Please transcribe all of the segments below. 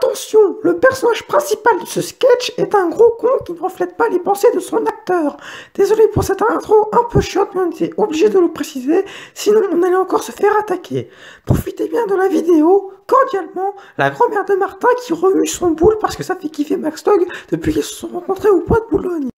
Attention, le personnage principal de ce sketch est un gros con qui ne reflète pas les pensées de son acteur. Désolé pour cette intro un peu chiante, mais on était obligé de le préciser, sinon on allait encore se faire attaquer. Profitez bien de la vidéo, cordialement, la grand-mère de Martin qui remue son boule parce que ça fait kiffer Max Dog depuis qu'ils se sont rencontrés au bois de Boulogne.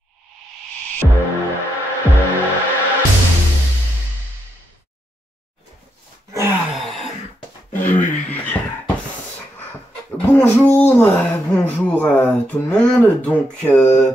Bonjour, euh, bonjour à tout le monde. Donc, euh,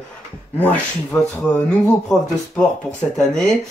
moi, je suis votre nouveau prof de sport pour cette année.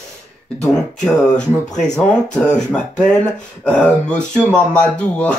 Donc, euh, je me présente, euh, je m'appelle euh, Monsieur Mamadou. hein.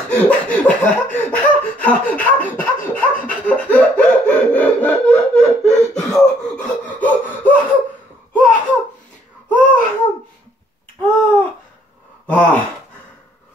Ah,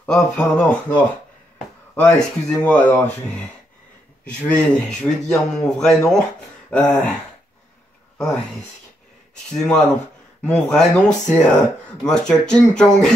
oh, pardon, non. Ah, excusez-moi, alors je vais, je vais, je vais dire mon vrai nom. Euh, ex- excusez-moi, non. Mon vrai nom c'est euh, Monsieur Ching Chong.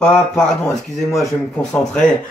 Ah, pardon, excusez-moi, je vais me concentrer.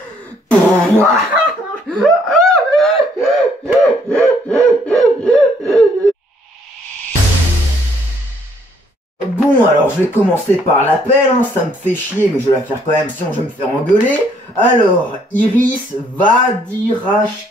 Bon, alors je vais commencer par l'appel, hein, ça me fait chier, mais je vais la faire quand même, sinon je vais me faire engueuler. Alors, Iris Vadirashka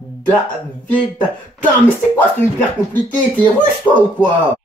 David... Putain, mais c'est quoi ce hyper compliqué? T'es russe toi ou quoi?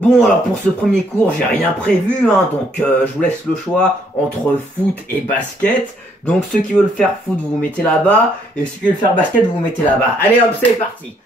Bon, alors pour ce premier cours, j'ai rien prévu, hein, donc euh, je vous laisse le choix entre foot et basket. Donc ceux qui veulent faire foot, vous vous mettez là-bas, et ceux qui veulent faire basket, vous vous mettez là-bas. Allez hop, c'est parti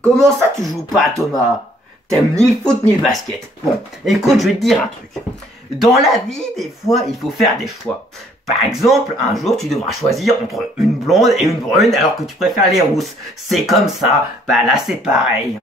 Comment ça tu joues pas, Thomas? T'aimes ni le foot ni le basket. Bon, écoute, je vais te dire un truc. Dans la vie, des fois, il faut faire des choix. Par exemple, un jour, tu devras choisir entre une blonde et une brune alors que tu préfères les rousses. C'est comme ça. Bah là, c'est pareil.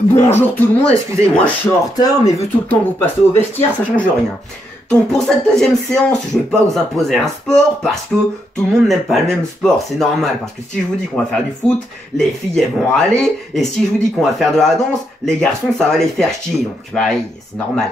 Bonjour tout le monde, excusez-moi, je suis en retard, mais vu tout le temps que vous passez au vestiaire, ça change rien. Donc pour cette deuxième séance, je vais pas vous imposer un sport parce que tout le monde n'aime pas le même sport, c'est normal. Parce que si je vous dis qu'on va faire du foot, les filles elles vont râler, et si je vous dis qu'on va faire de la danse, les garçons ça va les faire chier. Donc bah c'est normal.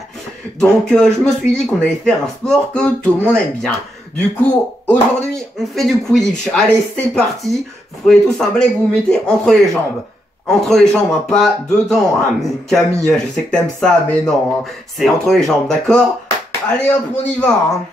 Donc euh, je me suis dit qu'on allait faire un sport que tout le monde aime bien. Du coup, aujourd'hui, on fait du Quidditch. Allez, c'est parti. Vous prenez tous un balai que vous mettez entre les jambes. Entre les jambes, hein, pas dedans, hein. Camille, je sais que t'aimes ça, mais non, hein. c'est entre les jambes, d'accord? Allez hop, on y va hein.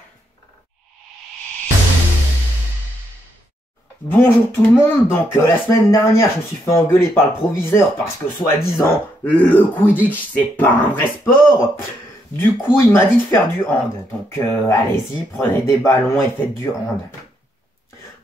Bonjour tout le monde, donc euh, la semaine dernière je me suis fait engueuler par le proviseur parce que soi-disant le Quidditch c'est pas un vrai sport. Du coup il m'a dit de faire du hand, donc euh, allez-y, prenez des ballons et faites du hand.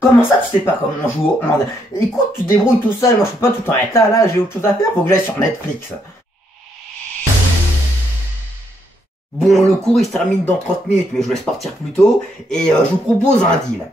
Comment ça tu sais pas comment on joue au hand? Écoute, tu débrouilles tout seul, moi je peux pas tout le temps être là, là j'ai autre chose à faire, faut que j'aille sur Netflix. Bon, le cours il se termine dans 30 minutes, mais je laisse partir plus tôt, et euh, je vous propose un deal.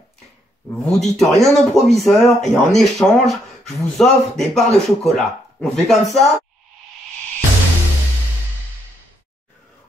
Vous dites rien au proviseur, et en échange, je vous offre des barres de chocolat. On fait comme ça?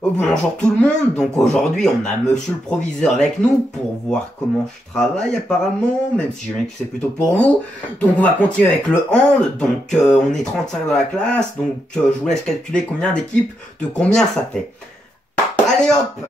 Bonjour tout le monde, donc aujourd'hui on a monsieur le proviseur avec nous pour voir comment je travaille apparemment, même si j'ai bien que c'est plutôt pour vous. Donc on va continuer avec le hand, donc euh, on est 35 dans la classe, donc euh, je vous laisse calculer combien d'équipes, de combien ça fait. Allez hop.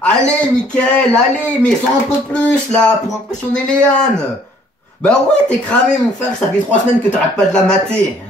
Allez Mickaël, allez, mais sans un peu plus là, pour impressionner Léane. Bah ouais, t'es cramé mon frère, ça fait trois semaines que t'arrêtes pas de la mater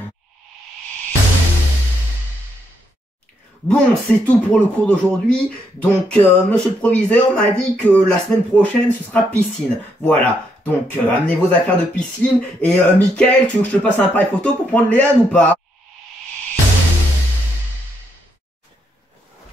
Bon, c'est tout pour le cours d'aujourd'hui. Donc, euh, monsieur le proviseur m'a dit que la semaine prochaine, ce sera piscine. Voilà. Donc, euh, amenez vos affaires de piscine. Et, euh, Mickaël, tu veux que je te passe un pareil photo pour prendre Léane ou pas?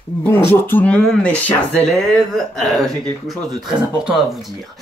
Bonjour tout le monde, mes chers élèves. Euh, J'ai quelque chose de très important à vous dire.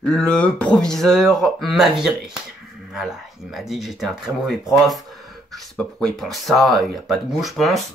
Le proviseur m'a viré. Voilà, il m'a dit que j'étais un très mauvais prof. Je sais pas pourquoi il pense ça, il a pas de goût, je pense.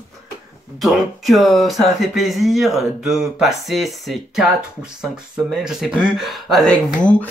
Donc, euh, ça m'a fait plaisir de passer ces 4 ou 5 semaines, je sais plus, avec vous.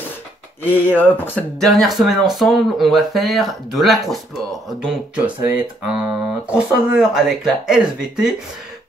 Et euh, pour cette dernière semaine ensemble, on va faire de l'acrosport. Donc euh, ça va être un crossover avec la SVT,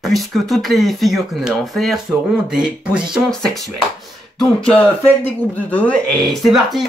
puisque toutes les figures que nous allons faire seront des positions sexuelles. Donc faites des groupes de deux et c'est parti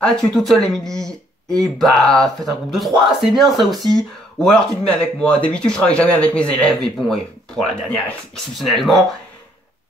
Ah tu es toute seule Émilie Et bah faites un groupe de trois, c'est bien ça aussi Ou alors tu te mets avec moi, d'habitude je travaille jamais avec mes élèves, et bon pour la dernière exceptionnellement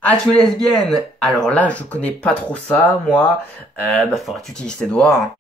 ah, tu es lesbienne Alors là, je connais pas trop ça, moi. Euh, bah, faudra que tu utilises tes doigts. hein.